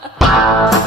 Ah!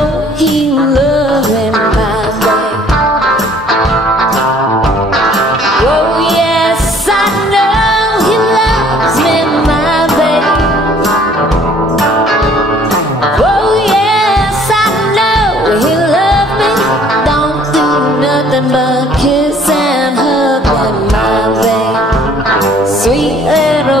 erro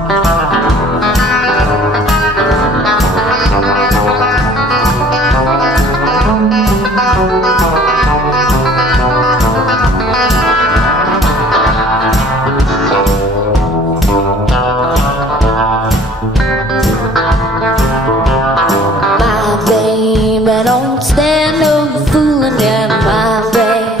Don't stand no fooling in my bed.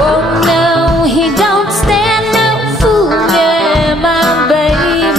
Oh no, he don't stand no fooling in my bed.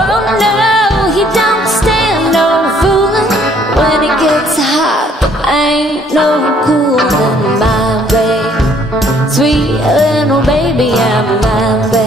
Oh no, he don't stand no fooling when it gets hot. Ain't no cooling in my bed. Sweet little baby, I'm my bed.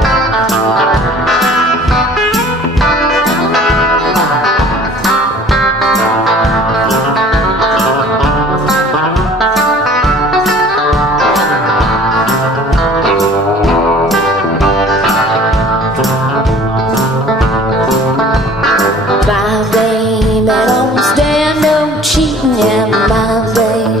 my vein. I don't stand no cheating in my vein.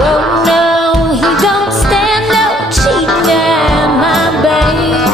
Oh no, he don't stand no cheating my vein.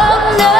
Oh no,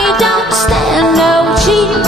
he don't stand no cheating.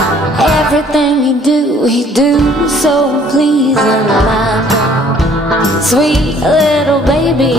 Everything he do, he do so pleasing. My sweet little baby,